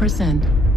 Percent.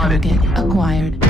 Target acquired.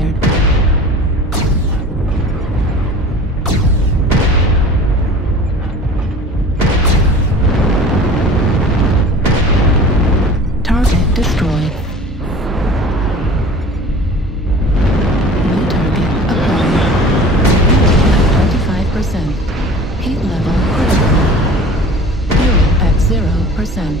percent.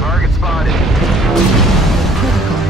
Target spotted. Critical.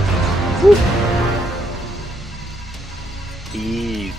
Eve.